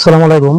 আসসালামু আলাইকুম।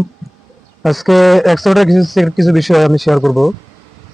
আজকে এক্সেভেটার কিছু কিছু বিষয় আমি শেয়ার করব।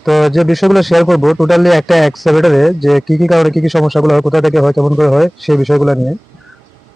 তো যে বিষয়গুলো শেয়ার করব টোটালি একটা এক্সেভেটারে যে কি কি কারণে কি কি সমস্যাগুলো হয়, কোথা থেকে হয়, কেমন করে হয়, সেই বিষয়গুলো নিয়ে।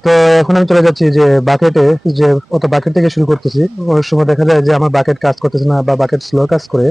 তো এখন আমি চলে যাচ্ছি যে বাকেটে যে অত বাকেট থেকে শুরু করতেছি। অনেক সময় দেখা যায় যে আমার বাকেট কাজ করতেছে না বা বাকেট স্লো কাজ করে।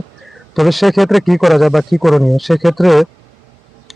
তবে সেক্ষেত্রে কি করা যায় বা কি করণীয়? সেক্ষেত্রে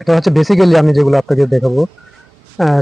এটা হচ্ছে বেসিক্যালি আমি যেগুলো আপনাকে দেখাবো।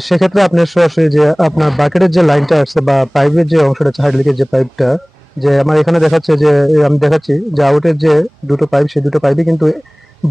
সেক্ষেত্রে আপনি সরাসরি যে আপনার বাকেটের যে লাইনটা আসছে বা পাইপের যে অংশটা আছে হাইড্রোলিকের যে পাইপটা যে আমার এখানে দেখাচ্ছে যে, আমি দেখাচ্ছি যে আউটের যে দুটো পাইপ সেই দুটো পাইপই কিন্তু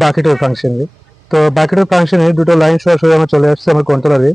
বাকেটের ফাংশনে তো বাকেটের ফাংশনে দুটো লাইন সরাসরি আমার চলে আসছে আমার কন্ট্রোলারে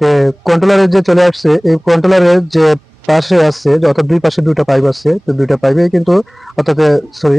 তো কন্ট্রোলারে যে চলে আসছে, এই কন্ট্রোলারের যে পাশে আছে অর্থাৎ দুই পাশে দুটো পাইপ আছে, তো দুইটা পাইপে কিন্তু অর্থাৎ সরি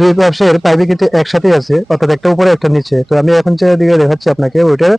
দুই পাশের পাইপে কিন্তু একসাথেই আছে, অর্থাৎ একটা উপরে, একটা নিচে। তো আমি এখন যে দিকে দেখাচ্ছি আপনাকে ওইটা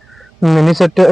নিচেরটা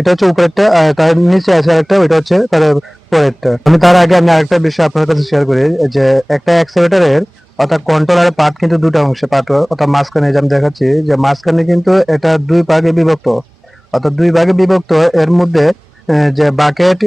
এটা হচ্ছে উপরেরটা, আর তার নিচে আছে আরেকটা, ওইটা হচ্ছে তার পরেরটা। আমি তার আগে আমি আরেকটা বিষয় আপনার কাছে শেয়ার করি, যে একটা এক্সেলেটারের অর্থাৎ কন্ট্রোলার পার্ট কিন্তু দুটো অংশে পার্ট অর্থাৎ মাঝখানে যে আমি দেখাচ্ছি, যে মাঝখানে কিন্তু এটা দুই ভাগে বিভক্ত। অর্থাৎ দুই ভাগে বিভক্ত, এর মধ্যে যে বাকেট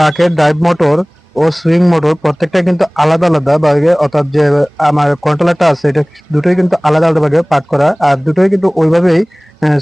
বাকেট ড্রাইভ মোটর ও সুইং মোটর প্রত্যেকটা কিন্তু আলাদা আলাদা ভাগে, অর্থাৎ যে আমার কন্ট্রোলারটা আছে, এটা দুটোই কিন্তু আলাদা আলাদা ভাগে পার্ট করা, আর দুটোই কিন্তু ওইভাবেই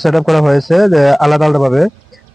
সেট আপ করা হয়েছে যে আলাদা আলাদা ভাবে।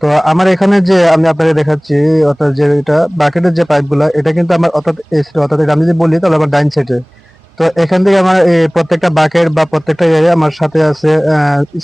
তো আমার এখানে যে আমি আপনাকে দেখাচ্ছি অর্থাৎ যে এটা বাকেটের যে পাইপগুলো এটা কিন্তু আমার অর্থাৎ এই side, অর্থাৎ আমি যদি বলি তাহলে আমার ডাইন সাইডে তো এখান থেকে আমার এই প্রত্যেকটা বাকেট বা প্রত্যেকটা এরিয়া আমার সাথে আছে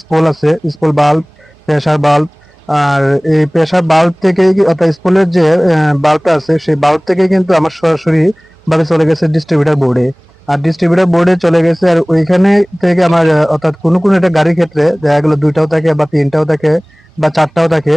স্পোল আছে স্পোল বাল্ব প্রেসার বাল্ব আর এই প্রেসার বাল্ব থেকে অর্থাৎ স্পোলের যে বাল্বটা আছে সেই বাল্ব থেকে কিন্তু আমার সরাসরি ভাবে চলে গেছে ডিস্ট্রিবিউটার বোর্ডে আর ডিস্ট্রিবিউটার বোর্ডে চলে গেছে। আর ওইখানে থেকে আমার, অর্থাৎ কোনো কোনো একটা গাড়ির ক্ষেত্রে দেখা গেলো দুইটাও থাকে বা তিনটাও থাকে বা চারটাও থাকে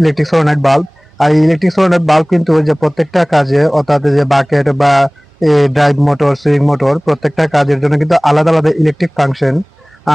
ইলেকট্রিক সোলানাইট বাল্ব আর ইলেকট্রিক সোলানাইট বাল্ব কিন্তু যে প্রত্যেকটা কাজে, অর্থাৎ যে বাকেট বা ড্রাইভ মোটর সুইং মোটর প্রত্যেকটা কাজের জন্য কিন্তু আলাদা আলাদা ইলেকট্রিক ফাংশন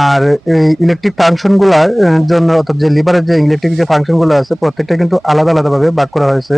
আর এই ইলেকট্রিক ফাংশনগুলার জন্য অর্থাৎ যে লিভারের যে ইলেকট্রিক যে ফাংশনগুলো আছে, প্রত্যেকটা কিন্তু আলাদা আলাদা ভাবে ভাগ করা হয়েছে।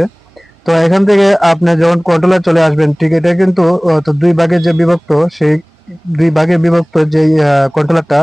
তো এখান থেকে আপনি যখন কন্ট্রোলার চলে আসবেন, ঠিক এটা কিন্তু অর্থাৎ দুই ভাগে যে বিভক্ত, সেই দুই ভাগে বিভক্ত যে কন্ট্রোলারটা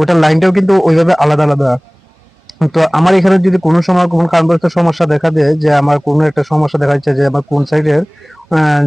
ওটার লাইনটাও কিন্তু ওইভাবে আলাদা আলাদা। তো আমার এখানে যদি কোনো সময় কোনো কারণবশত সমস্যা দেখা দেয়, যে আমার কোনো একটা সমস্যা দেখা যাচ্ছে যে আমার কোন সাইডের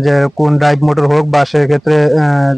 যে কোন ড্রাইভ মোটর হোক বা সেক্ষেত্রে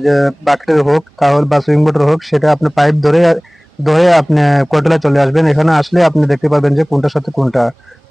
যে বাকেটের হোক তাহলে বা সুইং মোটর হোক, সেটা আপনি পাইপ ধরে ধরে আপনি কন্ট্রোলার চলে আসবেন। এখানে আসলে আপনি দেখতে পাবেন যে কোনটার সাথে কোনটা।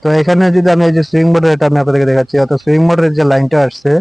তো এখানে যদি আমি এই যে সুইং মোটর এটা আমি আপনাদেরকে দেখাচ্ছি, অর্থাৎ সুইং মোটরের যে লাইনটা আসছে,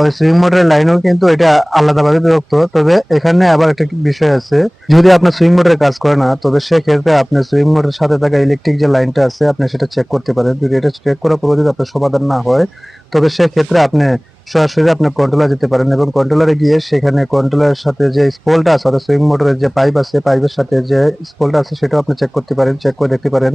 ওই সুইং মোটরের লাইনও কিন্তু এটা আলাদাভাবে বিভক্ত। তবে এখানে আবার একটা বিষয় আছে, যদি আপনার সুইং মোটরের কাজ করে না, তবে সেক্ষেত্রে আপনি সুইং মোটরের সাথে থাকা ইলেকট্রিক যে লাইনটা আছে, আপনি সেটা চেক করতে পারেন। যদি এটা চেক করার পর যদি আপনার সমাধান না হয়, তবে সেক্ষেত্রে আপনি সরাসরি আপনার কন্ট্রোলার যেতে পারেন এবং কন্ট্রোলারে গিয়ে সেখানে কন্ট্রোলারের সাথে যে স্পোলটা আছে অর্থাৎ সুইং মোটরের যে পাইপ আছে পাইপের সাথে যে স্পোলটা আছে সেটাও আপনি চেক করতে পারেন চেক করে দেখতে পারেন।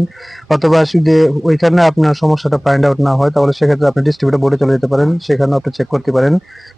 অথবা যদি ওইখানে আপনার সমস্যাটা ফাইন্ড আউট না হয়, তাহলে সেক্ষেত্রে আপনি ডিস্ট্রিবিউটার বোর্ডে চলে যেতে পারেন সেখানে আপনি চেক করতে পারেন।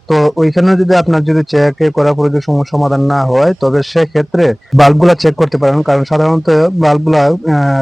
তো ওইখানে যদি আপনার যদি চেক করার পরে যদি সমাধান না হয়, তবে সেক্ষেত্রে বাল্বগুলা চেক করতে পারেন। কারণ সাধারণত বাল্বগুলা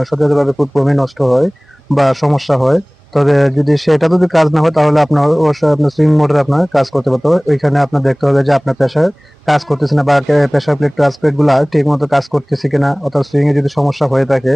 সচেতনভাবে খুব কমই নষ্ট হয় বা সমস্যা হয়। তবে যদি সেটা যদি কাজ না হয়, তাহলে আপনার অবশ্যই আপনার সুইং মোটর আপনার কাজ করতে পারতো ওইখানে আপনার দেখতে হবে যে আপনার প্রেশার কাজ করতেছে না বা প্রেশার প্লেট ট্রান্স প্লেটগুলা ঠিক মতো কাজ করতেছে কিনা অথবা এ যদি সমস্যা হয়ে থাকে,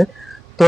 তো,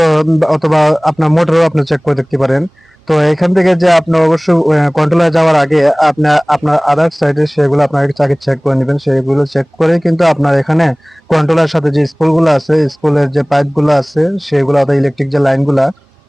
অথবা আপনার মোটরও আপনি চেক করে দেখতে পারেন। তো এখান থেকে যে আপনার অবশ্যই কন্ট্রোলার যাওয়ার আগে আপনার আপনার আদার সাইডে সেগুলো আপনার আগে চেক করে নেবেন। সেগুলো চেক করে কিন্তু আপনার এখানে কন্ট্রোলার সাথে যে স্পুলগুলো আছে স্পুলের যে পাইপগুলো আছে, সেগুলো, অর্থাৎ ইলেকট্রিক যে লাইনগুলা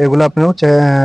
এগুলো আপনিও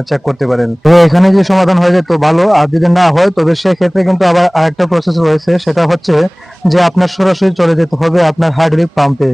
চেক করতে পারেন। এখানে যে সমাধান হয়ে যায় তো ভালো, আর যদি না হয় তবে সেক্ষেত্রে কিন্তু আবার আরেকটা প্রসেস রয়েছে, সেটা হচ্ছে যে আপনার সরাসরি চলে যেতে হবে আপনার হাইড্রোলিক পাম্পে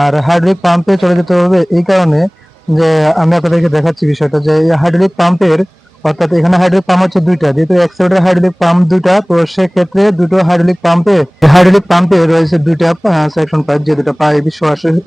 আর হাইড্রোলিক পাম্পে চলে যেতে হবে এই কারণে যে আমি আপনাদেরকে দেখাচ্ছি বিষয়টা, যে হাইড্রোলিক পাম্পের অর্থাৎ এখানে হাইড্রোলিক পাম্প হচ্ছে দুইটা, যেহেতু এক সাইডের হাইড্রোলিক পাম্প দুইটা, তো সেক্ষেত্রে দুটো হাইড্রোলিক পাম্পে হাইড্রোলিক পাম্পে রয়েছে দুইটা সেকশন পাইপ যে দুটো পাইপ সরাসরি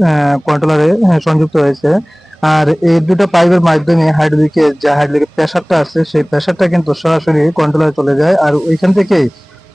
কন্ট্রোলারে সংযুক্ত রয়েছে। আর এই দুটো পাইপের মাধ্যমে হাইড্রোলিকে যে হাইড্রোলিকের প্রেসারটা আছে, সেই প্রেসারটা কিন্তু সরাসরি কন্ট্রোলারে চলে যায়। আর ওইখান থেকেই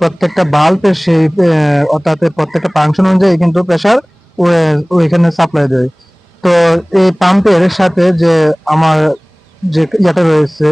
প্রত্যেকটা বাল্বের সেই অর্থাৎ প্রত্যেকটা ফাংশন অনুযায়ী কিন্তু প্রেসার ওইখানে সাপ্লাই দেয়। তো এই পাম্পের সাথে যে আমার যে ইয়েটা রয়েছে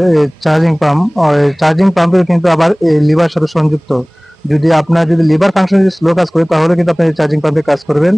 চার্জিং পাম্প চার্জিং পাম্পের কিন্তু আবার এই লিভার সাথে সংযুক্ত। যদি আপনার যদি লিভার ফাংশন যদি স্লো কাজ করে, তাহলে কিন্তু আপনি চার্জিং পাম্পে কাজ করবেন।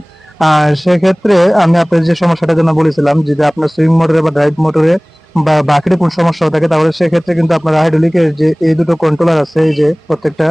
আর সেক্ষেত্রে আমি আপনার যে সমস্যাটার জন্য বলেছিলাম, যদি আপনার সুইং মোটরে বা ড্রাইভ মোটরে বা বাকিতে কোন সমস্যা থাকে, তাহলে সেক্ষেত্রে কিন্তু আপনার হাইড্রোলিকের যে এই দুটো কন্ট্রোলার আছে, এই যে প্রত্যেকটা,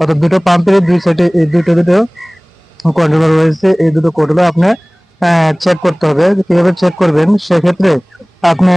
অর্থাৎ দুটো পাম্পের দুই সাইডে এই দুটো দুটো কন্ট্রোলার রয়েছে, এই দুটো কন্ট্রোলার আপনি চেক করতে হবে। কীভাবে চেক করবেন? সেক্ষেত্রে আপনি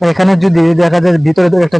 এখানে যদি দেখা যায় ভিতরে একটা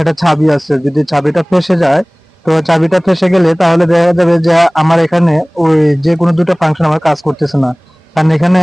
একটা চাবি আছে, যদি ছাবিটা ফেসে যায় তো চাবিটা ফেসে গেলে তাহলে দেখা যাবে যে আমার এখানে ওই যে কোনো দুটো ফাংশন আমার কাজ করতেছে না। কারণ এখানে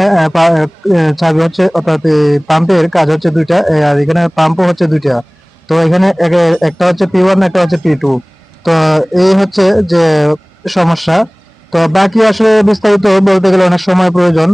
চাবি হচ্ছে অর্থাৎ পাম্পের কাজ হচ্ছে দুইটা আর এখানে পাম্পও হচ্ছে দুইটা। তো এখানে একটা হচ্ছে পি ওয়ান একটা হচ্ছে পি টু তো এই হচ্ছে যে সমস্যা। তো বাকি আসলে বিস্তারিত বলতে গেলে অনেক সময় প্রয়োজন।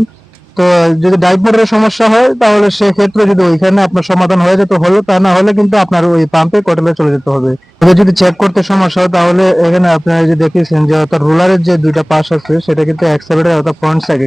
তো যদি ডাইভ মোটরের সমস্যা হয়, তাহলে সেক্ষেত্রে যদি ওইখানে আপনার সমাধান হয়ে যেত, হলো তা না হলে কিন্তু আপনার ওই পাম্পে কটলে চলে যেতে হবে। তবে যদি চেক করতে সমস্যা হয়, তাহলে এখানে আপনারা যে দেখেছেন যে অর্থাৎ রোলারের যে দুইটা পাশ আছে, সেটা কিন্তু এক সাইডে অর্থাৎ ফ্রন্ট সাইড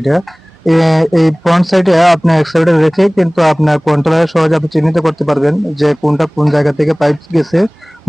এই ফ্রন্ট সাইডে আপনি এক সাইডে রেখে কিন্তু আপনার কন্ট্রোলার সহজে আপনি চিহ্নিত করতে পারবেন যে কোনটা কোন জায়গা থেকে পাইপ গেছে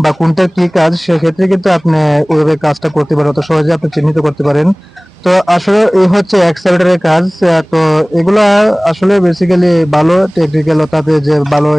বা কোনটা কি কাজ। সেক্ষেত্রে কিন্তু আপনি ওইভাবে কাজটা করতে পারেন অত সহজে আপনি চিহ্নিত করতে পারেন। তো আসলে এই হচ্ছে এক্সেলেটারের কাজ তো এগুলা আসলে বেসিক্যালি ভালো টেকনিক্যাল তাতে যে ভালো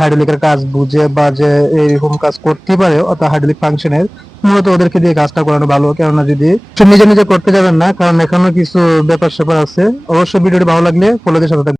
হাইড্রোলিকের কাজ বুঝে বা যে এইরকম কাজ করতে পারে, অর্থাৎ হাইড্রোলিক ফাংশনের মূলত ওদেরকে দিয়ে কাজটা করানো ভালো কেননা যদি নিজে নিজে করতে যাবেন না, কারণ এখানে কিছু ব্যাপার স্যাপার আছে, অবশ্যই ভিডিওটি ভালো লাগলে ফলোদের সাথে।